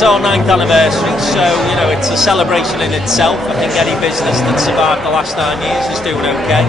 ninth anniversary, so you know it's a celebration in itself. I think any business that survived the last nine years is doing okay.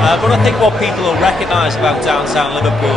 Uh, but I think what people will recognise about downtown Liverpool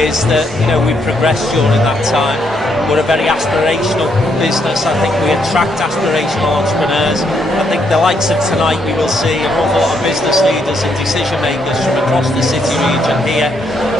is that you know we progressed during that time. We're a very aspirational business. I think we attract aspirational entrepreneurs. I think the likes of tonight we will see an awful lot of business leaders and decision makers from across the city region here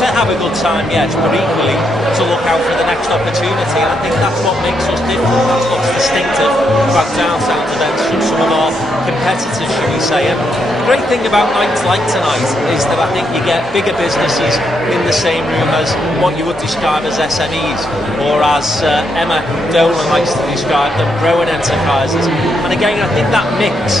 to have a good time, yes, but equally to look out for the next opportunity. And I think that's what makes us different. That's what's distinctive about downtown events from some of our competitors, should we say. And the great thing about nights like tonight is that I think you get bigger businesses in the same room as what you would describe as SMEs or as uh, Emma Dolan likes to describe them, growing enterprises. And again, I think that mix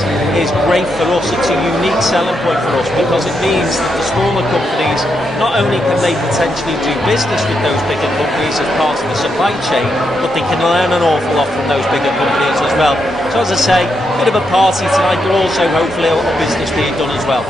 is great for us. It's a unique selling point for us because it means that the smaller companies, not only can they potentially do business with those bigger companies as part of the supply chain, but they can learn an awful lot from those bigger companies as well. So as I say, a bit of a party tonight, but also hopefully a business being done as well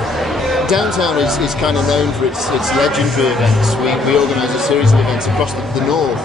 downtown is, is kind of known for its, its legendary events. We, we organise a series of events across the, the, north.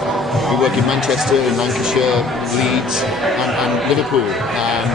We work in Manchester, in Lancashire, Leeds, and, and Liverpool. Um,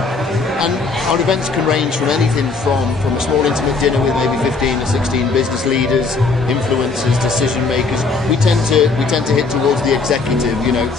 and our events can range from anything from, from a small intimate dinner with maybe 15 or 16 business leaders, influencers, decision makers. We tend to we tend to hit towards the executive, you know.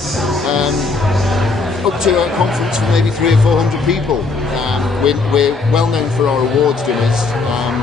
Um, up to a conference for maybe three or four hundred people. Um, we're, we're, well known for our awards dinners. Um,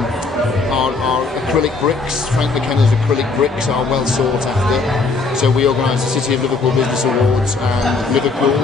our, our, acrylic bricks, Frank McKenna's acrylic bricks are well sought after. So we organise the City of Liverpool Business Awards and Liverpool.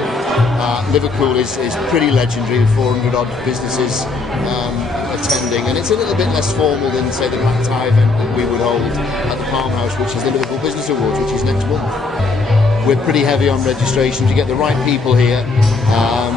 Uh, Liverpool is, is pretty legendary with 400 odd businesses um, attending, and it's a little bit less formal than say the black tie event that we would hold at the Palm House, which is the Liverpool Business Awards, which is next month. We're pretty heavy on registration to get the right people here. Um,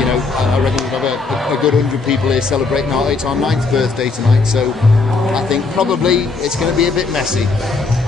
you know, I, reckon we'll have got a, a, good hundred people here celebrating our it's our ninth birthday tonight. So I think probably it's going to be a bit messy.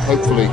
Hopefully.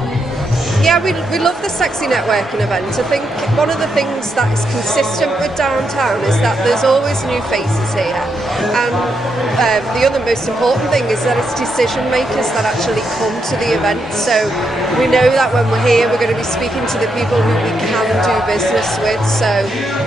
Yeah, we, we love the sexy networking event. I think one of the things that is consistent with downtown is that there's always new faces here. And um, the other most important thing is that it's decision makers that actually come to the event. So we know that when we're here, we're going to be speaking to the people who we can do business with. So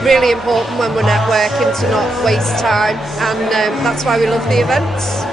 really important when we're networking to not waste time. And um, that's why we love the events.